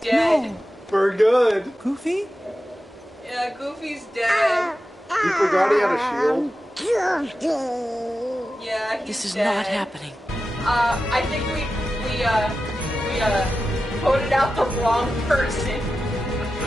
dead. No. For good. Goofy? Yeah, Goofy's dead. You forgot he had a shield. Yeah, he's This is dead. not happening. Uh, I think we we uh we uh voted out the wrong person.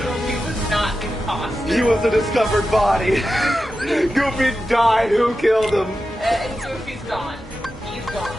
Goofy was not imposter. He was a discovered body. Goofy died. Who killed him? Uh, and Goofy's gone. He's gone.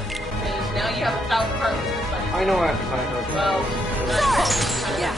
And now you have a thousand hearts to fight. I know I have to find her. Well, not Yeah.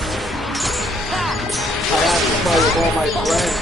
I have to fight with all my friends.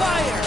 Fire!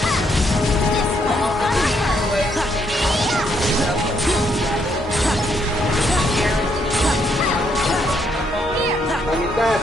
I mean that.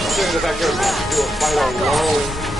Considering the fact you're about to do a fight alone.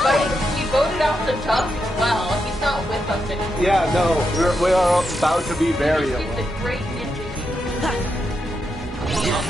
We voted out the duck as well. He's not with us anymore. Yeah, no, we're, we are about to be bury He's him. the great ninja hero.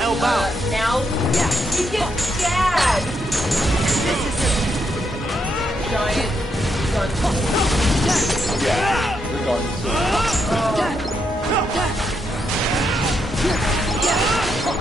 Help Uh, now Yeah. he gets sad. Giant gun. Yeah, regardless. Yeah. This. Yeah. Like, unlike most AI creatures, they actually exist Oh yeah. in Kingdom Hearts. Like your, your partners are actually cool. Oh yeah. Oh,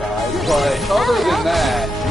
Died. But other than that,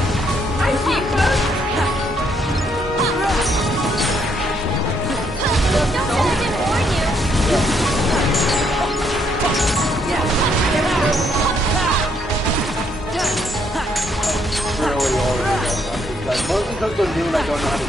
Like, mostly because they're new and I don't know how to.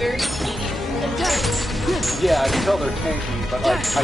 Very tedious. Yeah, I can tell they're tanky, but like I,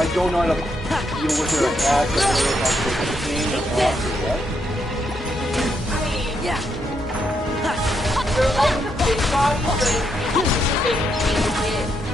I don't know how to deal with their attacks. Don't know how to team or what. Yeah. the.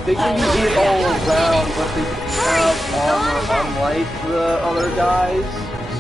They can use it all around, but they have armor unlike the other guys.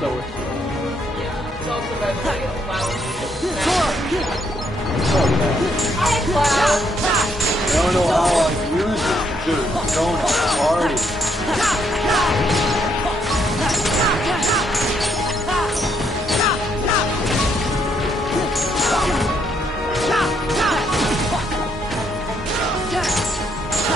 So it's Yeah, it's also by the I don't know how I use it. Dude, don't party.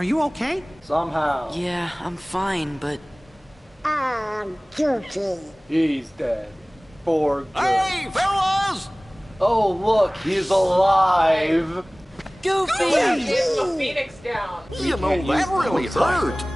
Are you okay? Somehow. Yeah, I'm fine, but He's dead. For good. Hey, fellas! Oh, look, he's alive. Goofy! Give him a phoenix down. You know, can't that really hurt.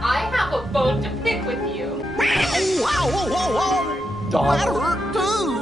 I have a bone to pick with you. Wow, whoa, whoa, whoa! That hurt too!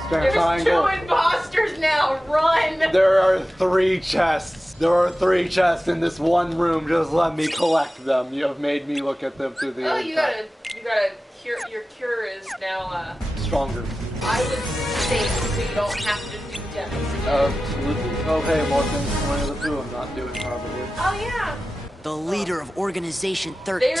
Stand There's triangle. two imposters now. Run. There are three chests. There are three chests in this one room. Just let me collect them. You have made me look at them through the Oh, you gotta, you gotta cure. Your cure is now. uh stronger. I would say so you don't have to do deaths. Absolutely. Oh, hey, more things from Winnie the Pooh I'm not doing, probably. Oh yeah. The leader of Organization 13. There's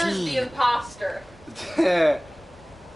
the 13. imposter.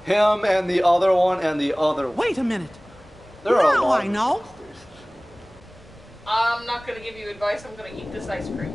Him and the other one and the other one. Wait a minute. There are a Now lot I know. Imposters. I'm not gonna give you advice. I'm gonna eat this ice cream.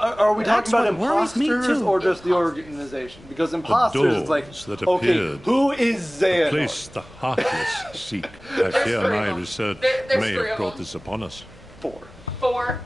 Are, are we That's talking about what worries me, imposters or just the organization? Because imposters is like, doors that okay, appeared. who is Xehanort? place the heartless seek. I fear my of 'em. research There- may have brought brought 'em. this upon us. Four. Four.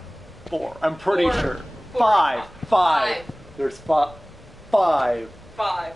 Four. I'm pretty Four. sure. Four. Five. Five. Five. There's five. Five. Five.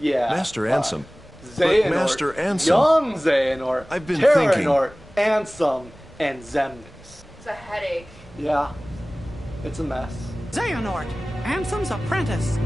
Yeah. Master five. Ansem. Xehanort. Master Ansem- Young Xehanort. I've been Terranort, Ansem, and Xemnas. It's a headache. Yeah. It's a mess. Xehanort, Ansem's apprentice.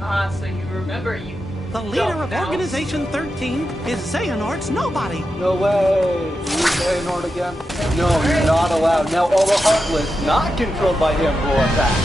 Ah, so you remember you The leader of bounce. Organization 13 is Xehanort's nobody. No way! Use Xehanort again? No, you're not allowed. Now all the Heartless, not controlled by him, will attack.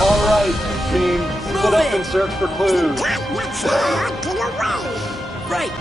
Alright, team, split up and search for clues. Right.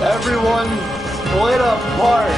Everyone, split apart!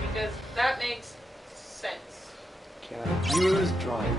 Because that makes sense. Can I use drive?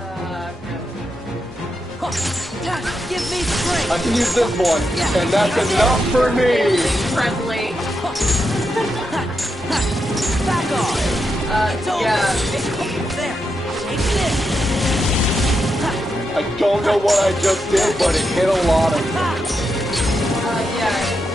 Uh, Give me strength. I can use this one, and that's enough for me! friendly. Back off. Uh, over. yeah. There. Take this. I don't know what I just did, but it hit a lot of Ha. Uh, yeah.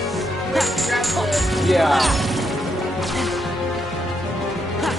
It's-. Yeah, Ha.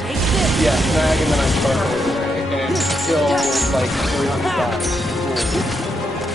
Take this. yeah, snag and then I sparkle it, and it kills like 300 guys. Cool.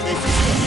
This is it.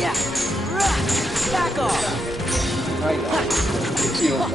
Yeah. Back off. I know. It feels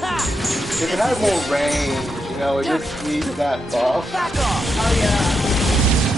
that way. If it had more range, you know, it just needs that buff. Back off. Oh, yeah.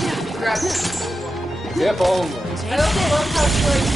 Yeah, grab the. If only. I also love how he, like,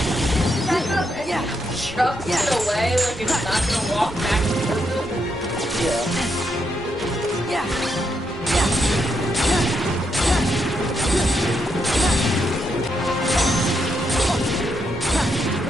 back up and Yeah. shoves Yeah. it away like it's not gonna walk back towards him. Yeah. Yeah. Yeah.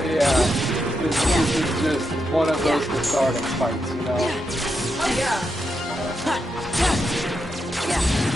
Yeah. This, this is just one of those cathartic fights, you know? Oh, yeah. Ha. Yeah.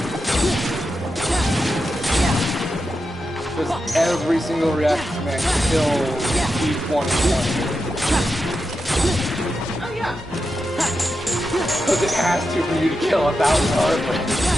Just every single reaction man in one. Oh, yeah. It has to for you to kill a thousand heartless.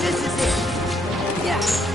This is it. Yeah.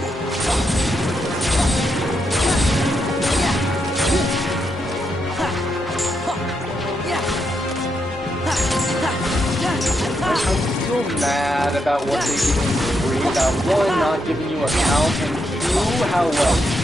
Mad about what they did in three. About one, not giving you a count, and two, how like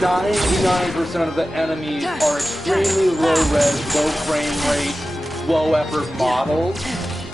99% of the enemies are extremely low res, low frame rate, low effort models.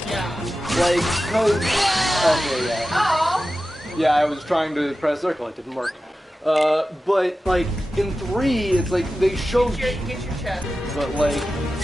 Yeah. Like, cause, okay, yeah. Oh! Yeah, I was trying to press circle, it didn't work. Uh, but like in three, it's like they show, Get your, get your chest. but like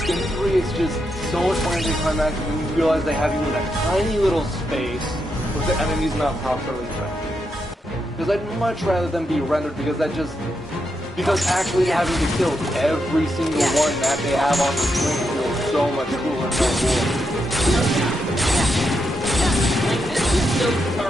in three, it's just so much more anticlimactic when you realize they have you in a tiny little space with the enemies not properly rendered. Because I'd much rather them be rendered because that just because actually having to kill every single Yeah. one that they have on the screen feels so much cooler and more cool. Like, this is so cathartic.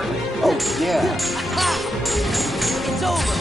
Oh yeah. It's over.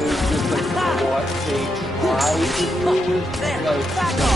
It's just like what they try to do with like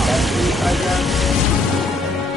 technique, I guess.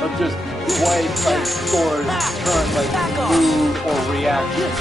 Of just white like swords turn like mood or reaction.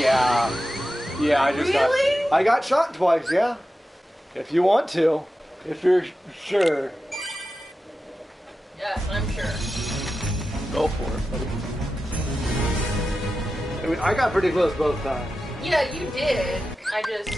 Yeah. Yeah, I just Really? got I got shot twice, yeah. If you want to. If you're sure. Yes, I'm sure. Go for it, buddy. I mean I got pretty close both times. Yeah, you did. I just.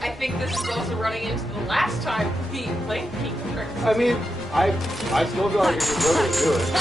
I think this is also running into the last time we played Kingdom Hearts. I mean, I I still feel like I can really do it.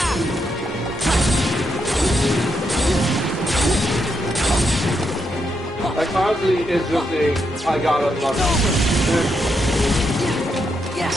Like honestly, it's just a I got unlucky. Yeah.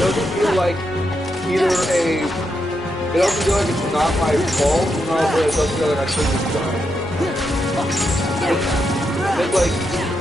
Doesn't feel like either a. It doesn't feel like it's not my fault, but it doesn't feel like I shouldn't have done it. It's like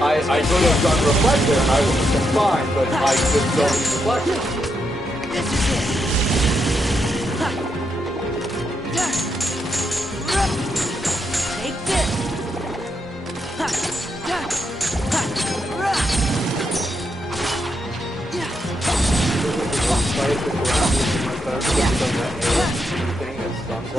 I I could have done reflector and I would have been fine, but I just don't use reflector. This is it.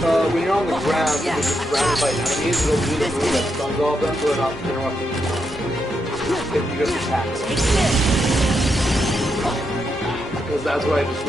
Uh, when you're on the ground, you if it's surrounded by enemies, it'll do the move. If you just attack. Because that's I just.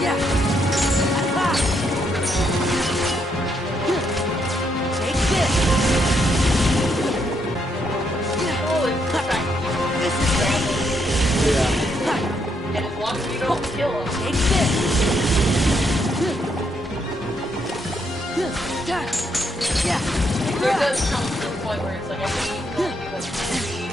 Yeah.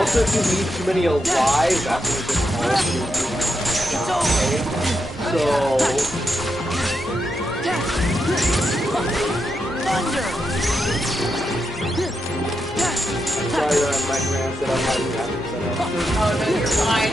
Also if you leave too many alive, that's when it gets hard It's over. So. Oh.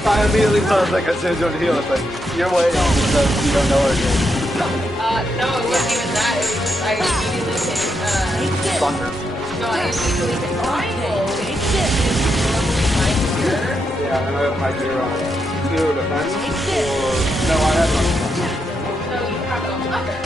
I immediately thought like I said don't heal it, but you're waiting because you don't know her name. Uh, no, it wasn't even that. It was just I immediately hit, uh, Thunder. no, I immediately hit triangle. Yeah, I have my gear on. Defense, Take this. or... No, I have one. No, you have it on thunder.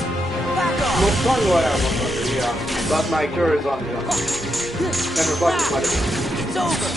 Back Well, off. I have one yeah. But my cure is on the other. Reflective might have. It's over.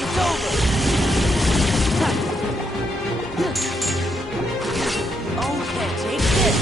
It's over. Okay, take this.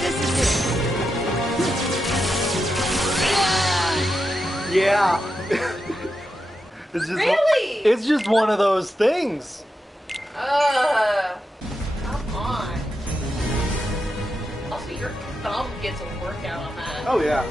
This is it. Yeah. It's just Really? It's just one of those things. Uh, come on. Also, your thumb gets a workout on that. Oh yeah.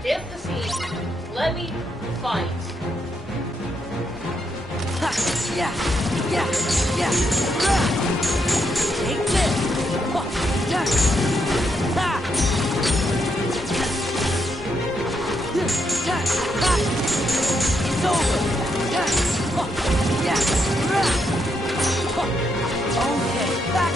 Stiff the scene. Let me fight. Ha, Yeah, yeah, yeah.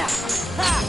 Yeah. Ha.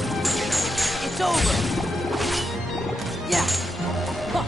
It's over. Yeah. Ha.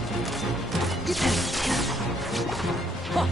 Ha.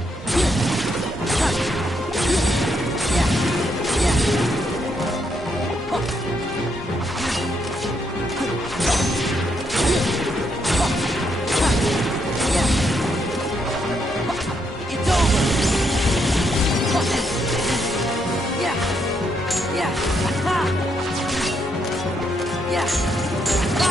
Ha. Yeah.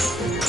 Thank you.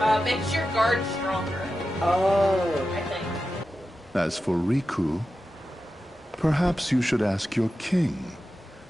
Uh, makes your guard stronger, Oh. I think. As for Riku, perhaps you should ask your king.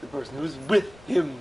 The person who's with him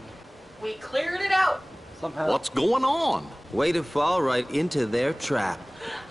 We cleared it out! somehow. What's going on? Way to fall right into their trap.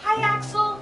Hi, Axel!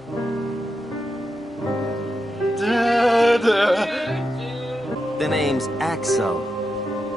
The name's Axel.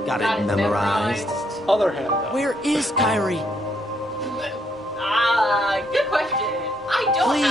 Got Got it it memorized. Other hand, though. Where is Kairi?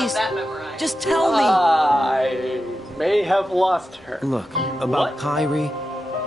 Please. that. Just tell me. I may have lost her. Look, about Kairi,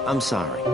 I'm sorry.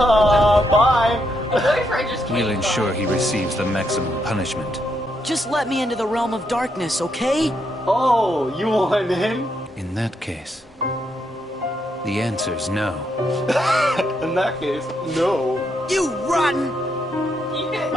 Uh, bye. My boyfriend just We'll by. ensure he receives the maximum punishment. Just let me into the realm of darkness, okay? Oh, you want him? In that case, the answer's no. In that case, no. You rotten!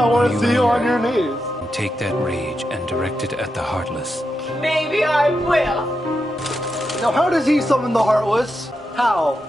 I want to see you on your knees. Take that rage and direct it at the Heartless. Maybe I will. Now, how does he summon the Heartless? How?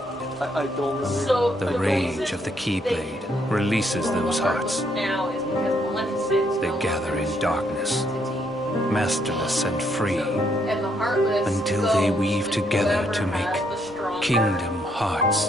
I, I don't remember. So The rage of the Keyblade releases those hearts. now is because Maleficent They gather in darkness, entity. masterless and free, And the heartless until they weave together to make the stronger Kingdom Hearts.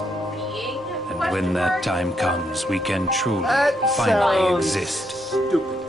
Being? And Question when that time comes, we can truly, That finally sounds exist. Stupid.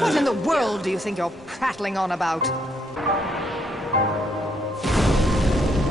What in the world do you think you're prattling on about?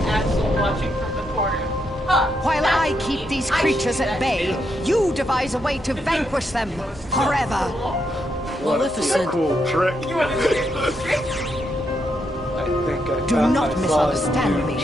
Axel watching from the corner. Huh, While I neat. keep these creatures at bay, you devise a way to vanquish them forever. Maleficent. Cool trick. You want to see a trick? I think I Do not misunderstand me.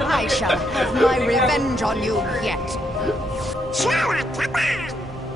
I shall have my revenge on you yet.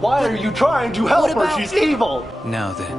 Why are you trying to help her? She's evil. Now then,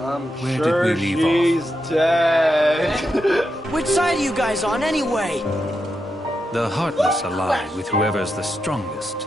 I'm Where did we leave she's dead. Which side are you guys on anyway? the Heartless ally with whoever's the strongest.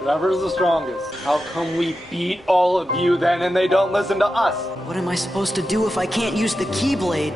Whoever's the strongest. How come we beat all of you then and they don't listen to us? What am I supposed to do if I can't use the Keyblade?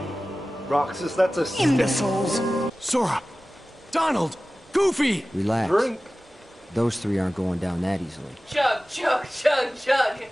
Roxas, that's a Imbeciles. Sora! Donald! Goofy! Relax. drink. Those three aren't going down that easily. Chug, chug, chug, chug.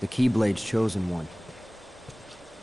The Keyblade's chosen one.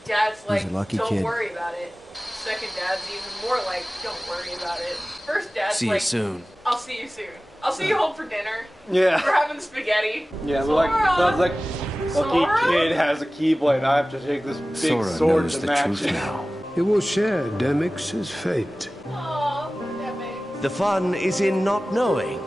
Dad's like, a lucky don't kid. worry about it. Second dad's even more like, don't worry about it. First dad's See you soon. I'll see you soon. I'll see you home for dinner. Yeah. We're having spaghetti. Yeah, but like Sora! like lucky Sora? kid has a keyblade. I have to take this big Sora sword knows to the match truth it. now. He will share Demyx's fate. Aw, that makes... The fun is in not knowing.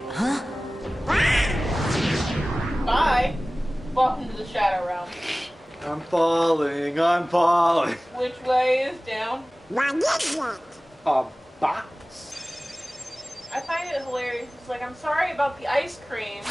Bye. Walk into the shadow realm. I'm falling. I'm falling. Which way is down? A box. I find it hilarious. It's like, I'm sorry about the ice cream.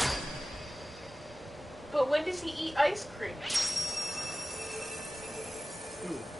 But when does he eat ice cream?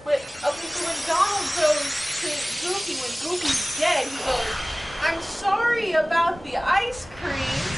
But, okay, so when Donald goes to Goofy, when Goofy's dead, he goes, I'm sorry about the ice cream.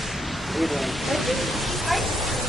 Wait a minute. I didn't eat ice cream.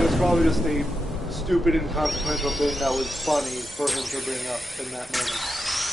It was probably just a stupid, inconsequential thing that was funny for him to bring up in that moment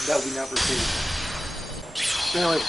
that we never see. Anyway,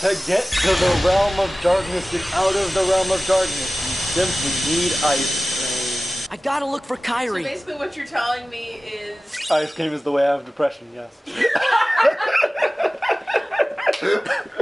to get to the realm of darkness and out of the realm of darkness, you simply need ice cream. I gotta look for Kairi. So basically, what you're telling me is cream. Ice cream is the way out of depression, yes.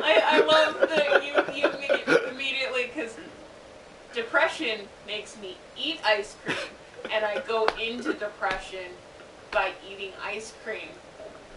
I, I love that you you immedi- immediately because depression makes me eat ice cream, and I go into depression by eating ice cream.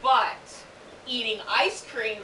But eating ice cream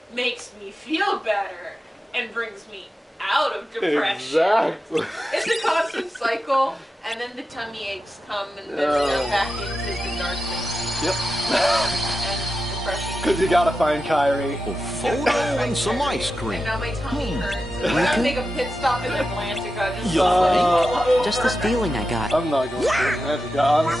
makes me feel better and brings me out of depression. Exactly. It's a constant cycle, and then the tummy aches come, and then Oh. back into the darkness Yep. Because you gotta find Kairi. A photo and some ice cream. And now my tummy hurts. And I gotta make a pit stop in Atlantica. Just Uh, Just this feeling I got. I'm not gonna say magic. I'm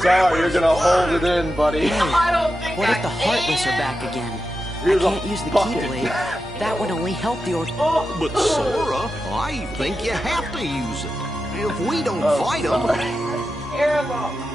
sorry, you're gonna hold it in, buddy. I don't think What I if the Heartless are back again? I Here's a can't use the bucket. Keyblade. That would only help the or- Oh, But Sora, I think you have to use it. If we don't Oh, fight 'em, sorry. terrible.